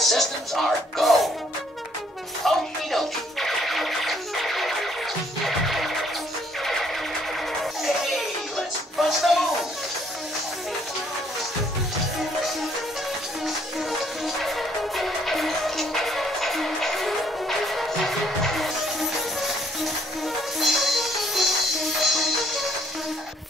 systems are go.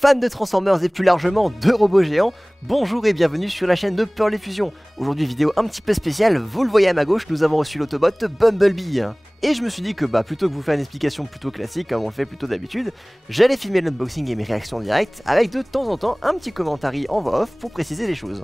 Fans de Transformers et plus largement de robots géants, bonjour et bienvenue sur la chaîne de Pearl Fusion. Aujourd'hui vidéo un petit peu spéciale, vous le voyez à ma gauche, nous avons reçu l'autobot Bumblebee. Et je me suis dit que bah plutôt que vous faire une explication plutôt classique comme on le fait plutôt d'habitude, j'allais filmer l'unboxing et mes réactions en direct avec de temps en temps un petit commentaire en voix off pour préciser les choses.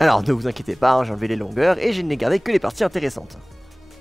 Alors ne vous inquiétez pas, hein, j'ai enlevé les longueurs et je n'ai gardé que les parties intéressantes.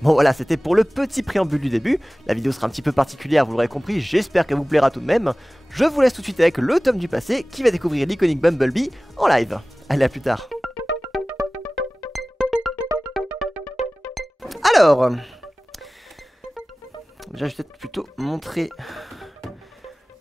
Bon voilà, c'était pour le petit préambule du début. La vidéo sera un petit peu particulière, vous l'aurez compris, j'espère qu'elle vous plaira tout de même. Je vous laisse tout de suite avec le tome du passé qui va découvrir l'iconique Bumblebee en live. Allez, à plus tard. Alors, déjà je vais peut-être plutôt montrer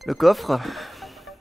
le coffre.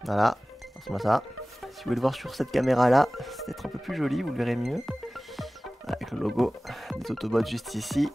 Voilà, ça ça. Si vous voulez le voir sur cette caméra là, c'est peut-être un peu plus joli, vous le verrez mieux avec le logo des Autobots juste ici.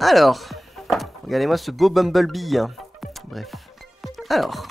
Alors, regardez-moi ce beau Bumblebee. hein. Bref. Alors.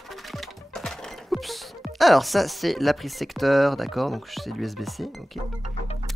Oups. Alors ça c'est la secteur, d'accord, donc c'est l'USB-C, ok.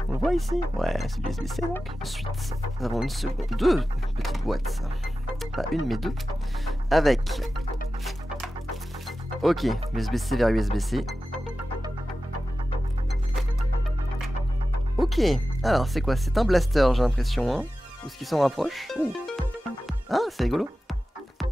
On le voit ici? Ouais, c'est l'USB-C donc. Ensuite, nous avons une seconde, deux petites boîtes. Pas une mais deux. Avec... Ok, USB-C vers USB-C. Ok, alors c'est quoi? C'est un blaster, j'ai l'impression, hein Ou ce qui s'en rapproche Ouh. Ah, c'est rigolo.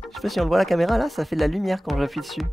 Je sais pas si on le voit à la caméra, là, ça fait de la lumière quand j'appuie dessus.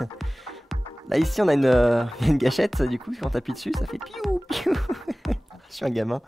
là, ici, on a une, euh, gâchette, du coup, quand t'appuies dessus, ça fait piou, piou. Je suis un gamin.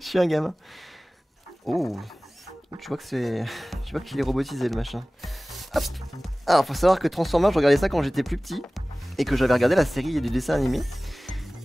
Je suis un gamin. Oh. Oh, Tu vois que c'est... Tu vois qu'il est robotisé, le machin. Hop. Alors, faut savoir que Transformers, je regardais ça quand j'étais plus petit et que j'avais regardé la série du dessin animé.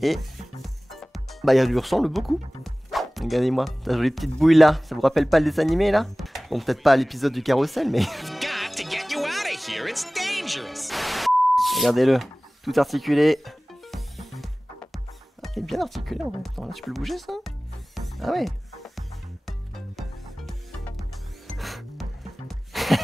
Et bah il lui ressemble beaucoup. Regardez-moi, ta jolie petite bouille là, ça vous rappelle pas le dessin animé là? Bon peut-être pas l'épisode du carrousel mais regardez-le, tout articulé. Ah, il est bien articulé en vrai. Attends là tu peux le bouger ça? Ah ouais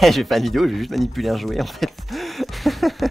Je vais faire une vidéo, je vais juste manipuler un jouet en fait.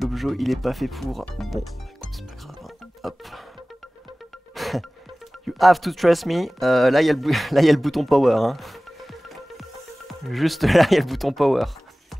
L'objet il est pas fait pour. Bon, have to trust me. Euh, là, il y, a le bouton power. Hein. Juste là, il y a le bouton power.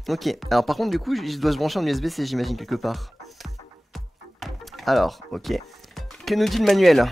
Ok, alors par contre, du coup, il doit se brancher en USB-C, j'imagine, quelque part. Alors, ok. Que nous dit le manuel?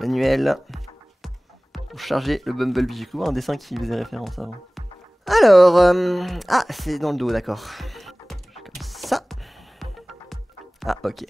Manuel. Pour charger le Bumblebee. J'ai un dessin qui faisait référence avant. Alors, euh, ah, c'est dans le dos, d'accord. Ah, ok.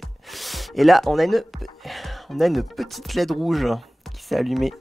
Et là, on a une, on a une petite LED rouge qui s'est allumée.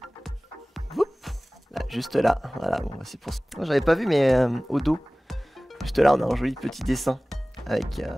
Whoop. Là, juste là. Voilà, bon, bah, c'est pour ça. Moi, J'avais pas vu, mais euh, au dos. Juste là, on a un joli petit dessin avec euh,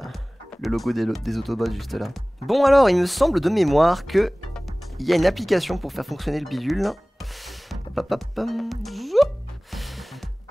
le logo des, des Autobots juste là. Bon, alors, il me semble de mémoire que il y a une application pour faire fonctionner le bidule.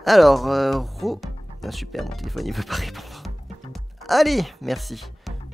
Alors, euh, ro... Ah, super, mon téléphone il veut pas répondre. Allez, merci.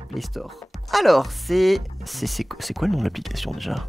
Play Store. Alors, c'est... C'est quoi- le nom de l'application déjà?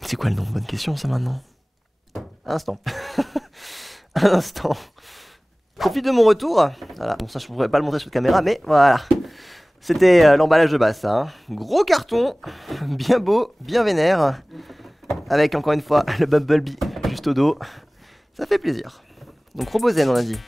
C'est quoi le nom? Bonne question ça maintenant? Instant. Un instant. Profite de mon retour. Voilà, bon ça je pourrais pas le montrer sur caméra, mais voilà. C'était euh, l'emballage de base ça. hein. Gros carton, bien beau, bien vénère. Avec encore une fois le Bumblebee juste au dos. Ça fait plaisir. Donc Robozen on a dit.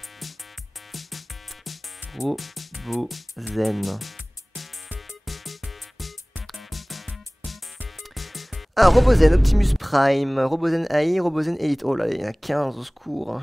Robozen. Ah, Robozen, Optimus Prime, Robozen AI, Robozen Elite. Oh là, il y en a 15 au secours.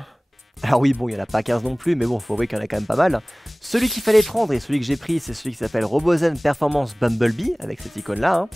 Alors oui, bon, il n'y en a pas 15 non plus, mais bon, faut avouer qu'il y en a quand même pas mal. Celui qu'il fallait prendre et celui que j'ai pris, c'est celui qui s'appelle Robozen Performance Bumblebee, avec cette icône-là. hein.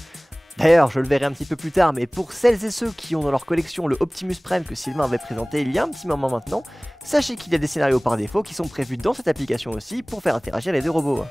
D'ailleurs, je le verrai un petit peu plus tard, mais pour celles et ceux qui ont dans leur collection le Optimus Prime que Sylvain avait présenté il y a un petit moment maintenant, sachez qu'il y a des scénarios par défaut qui sont prévus dans cette application aussi pour faire interagir les deux robots.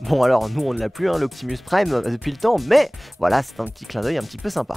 Bon alors, nous on ne l'a plus, hein, l'Optimus Prime, euh, depuis le temps, mais voilà, c'est un petit clin d'œil un petit peu sympa.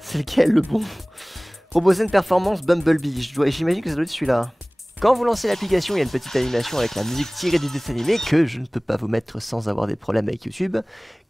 C'est lequel le bon? Robozen Performance Bumblebee, j'imagine que ça doit être celui-là. Quand vous lancez l'application, il y a une petite animation avec la musique tirée du dessin animé que je ne peux pas vous mettre sans avoir des problèmes avec YouTube,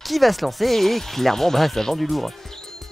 qui va se lancer et clairement bah ça vend du lourd.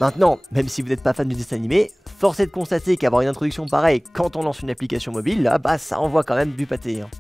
Maintenant, même si vous n'êtes pas fan du dessin animé, force est de constater qu'avoir une introduction pareille quand on lance une application mobile, là bah ça envoie quand même du pâté. hein.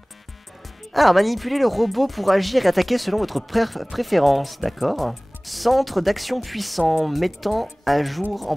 Alors, manipulez le robot pour agir et attaquer selon votre pré- préférence, d'accord Centre d'action puissant, mettant à jour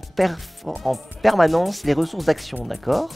en permanence les ressources d'action, d'accord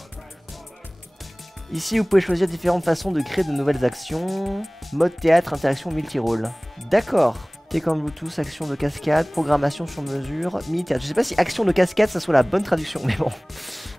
Ici, vous pouvez choisir différentes façons de créer de nouvelles actions. Mode théâtre, interaction, multi-rôle. D'accord. Télécom Bluetooth, action de cascade, programmation sur mesure, mini-théâtre. Je sais pas si action de cascade, ça soit la bonne traduction, mais bon,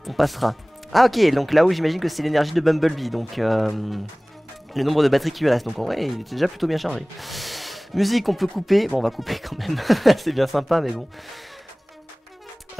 on passera. Ah ok, donc là où j'imagine que c'est l'énergie de Bumblebee, donc euh, le nombre de batteries qui lui reste. Donc en vrai, il était déjà plutôt bien chargé. Musique, on peut couper. Bon, on va couper quand même. c'est bien sympa, mais bon.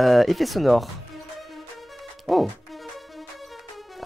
Euh, effet sonore. Oh.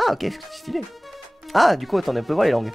Ah, ok, Ah, du coup, attendez, on peut voir les langues.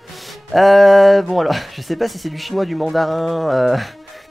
Euh, bon, alors, je sais pas si c'est du chinois, du mandarin, euh,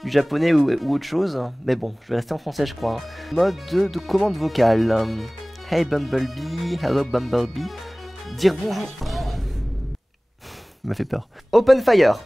du japonais ou, autre chose. Mais bon, je vais rester en français, je crois. hein. Mode de, de commande vocale. Hey Bumblebee, hello Bumblebee. Dire bonjour. Il m'a fait peur. Open fire.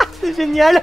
C'est génial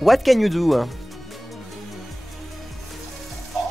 What can you do? All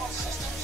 systems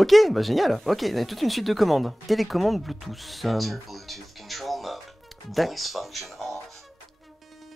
Ok, bah génial. Ok, on a toute une suite de commandes. Télécommande Bluetooth. Euh, Enter Bluetooth control mode. D'ac- Voice function off.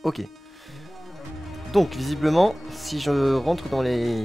ok. Donc, visiblement, si je rentre dans les...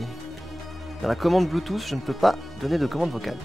Dans la commande Bluetooth, je ne peux pas donner de commande vocale.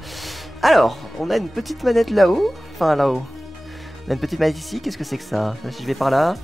Alors, on a une petite manette là-haut. Enfin, là-haut. On a une petite manette ici. Qu'est-ce que c'est que ça? Si je vais par là...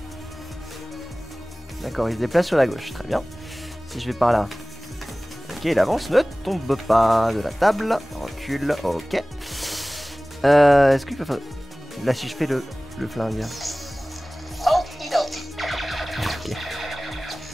D'accord, il se déplace sur la gauche. Très bien. Si je vais par là... Ok, l'avance ne tombe pas de la table. Recule, ok. Euh, Est-ce qu'il peut faire... Là, si je fais le, le flingue...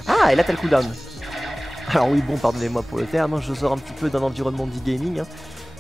Ah, et là t'as le cooldown. Alors oui, bon, pardonnez-moi pour le terme, hein, je sors un petit peu d'un environnement d'e-gaming. hein.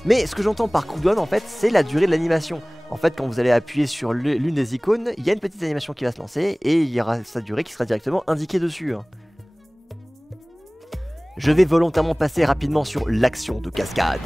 Mais ce que j'entends par cooldown, en fait, c'est la durée de l'animation. En fait, quand vous allez appuyer sur l'une des icônes, il y a une petite animation qui va se lancer et il y aura sa durée qui sera directement indiquée dessus. hein. Je vais volontairement passer rapidement sur l'action de cascade.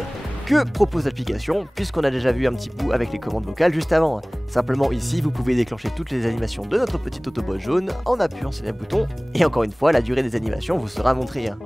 Que propose l'application, puisqu'on a déjà vu un petit bout avec les commandes vocales juste avant. Simplement ici, vous pouvez déclencher toutes les animations de notre petit Autobot jaune en appuyant sur les boutons, et encore une fois, la durée des animations vous sera montrée. hein.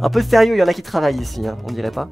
Un peu sérieux, il y en a qui travaillent ici, hein, on dirait pas.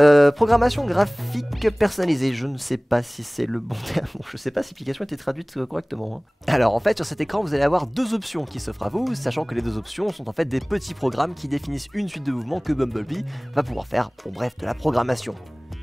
Euh, programmation graphique personnalisée, je ne sais pas si c'est le bon terme, Bon, je sais pas si l'application a été traduite euh, correctement. hein. Alors en fait sur cet écran vous allez avoir deux options qui s'offrent à vous, sachant que les deux options sont en fait des petits programmes qui définissent une suite de mouvements que Bumblebee va pouvoir faire, bon bref, de la programmation.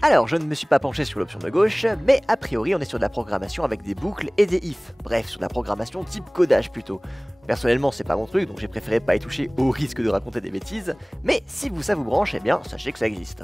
Alors je ne me suis pas penché sur l'option de gauche, mais a priori on est sur de la programmation avec des boucles et des ifs, bref sur de la programmation type codage plutôt. Personnellement c'est pas mon truc donc j'ai préféré pas y toucher au risque de raconter des bêtises, mais si vous ça vous branche, eh bien sachez que ça existe.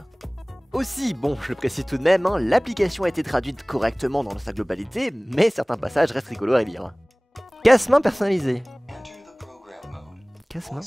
Aussi, bon, je le précise tout de même, hein, l'application a été traduite correctement dans sa globalité, mais certains passages restent rigolos à lire. Casse-main personnalisé. Casse-main.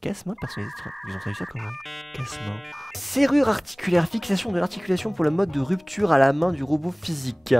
Casse-main personnalisé. Ils ont ça comment? Casse-main. Serrure articulaire, fixation de l'articulation pour le mode de rupture à la main du robot physique.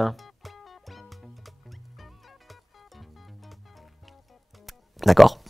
D'accord.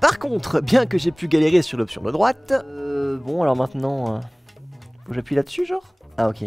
Par contre, bien que j'ai pu galérer sur l'option de droite, euh, bon alors maintenant, euh, faut que j'appuie là-dessus genre? Ah ok.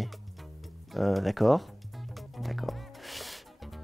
Euh, d'accord. D'accord.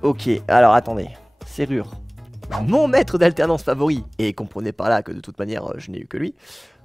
Ok, alors attendez. Serrure. Mon maître d'alternance favori, et comprenez par là que de toute manière euh, je n'ai eu que lui,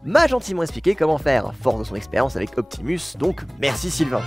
m'a gentiment expliqué comment faire, fort de son expérience avec Optimus, donc merci Sylvain.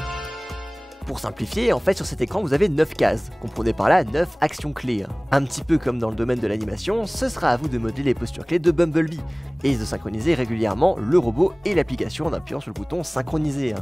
Pour simplifier, en fait sur cet écran vous avez 9 cases, comprenez par là 9 actions clés. Un petit peu comme dans le domaine de l'animation, ce sera à vous de modeler les postures clés de Bumblebee, et de synchroniser régulièrement le robot et l'application en appuyant sur le bouton synchroniser.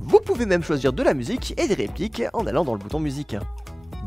Vous pouvez même choisir de la musique et des répliques en allant dans le bouton musique.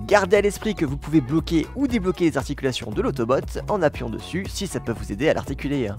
Gardez à l'esprit que vous pouvez bloquer ou débloquer les articulations de l'autobot en appuyant dessus si ça peut vous aider à l'articuler.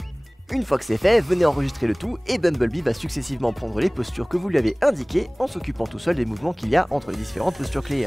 Une fois que c'est fait, venez enregistrer le tout et Bumblebee va successivement prendre les postures que vous lui avez indiquées en s'occupant tout seul des mouvements qu'il y a entre les différentes postures clés.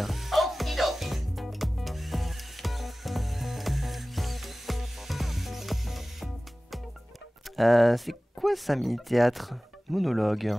Euh, c'est quoi ça mini-théâtre? Monologue.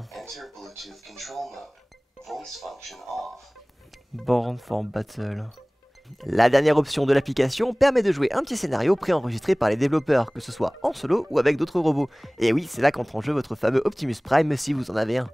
Born for Battle. La dernière option de l'application permet de jouer un petit scénario préenregistré par les développeurs, que ce soit en solo ou avec d'autres robots. Et oui, c'est là qu'entre en jeu votre fameux Optimus Prime si vous en avez un.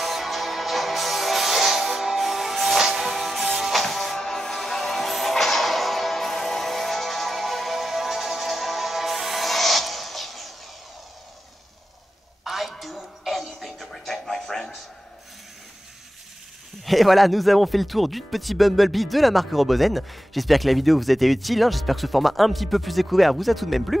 Et voilà, nous avons fait le tour du petit Bumblebee de la marque Robozen. J'espère que la vidéo vous a été utile, hein. j'espère que ce format un petit peu plus découvert vous a tout de même plu.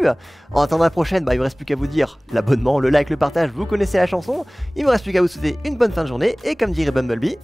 En attendant la prochaine, bah, il me reste plus qu'à vous dire l'abonnement, le like, le partage, vous connaissez la chanson. Il me reste plus qu'à vous souhaiter une bonne fin de journée et comme dirait Bumblebee,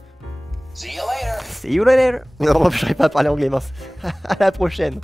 See you later. see you later. Non, je n'arrive pas à parler anglais mince. à la prochaine.